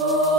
Oh.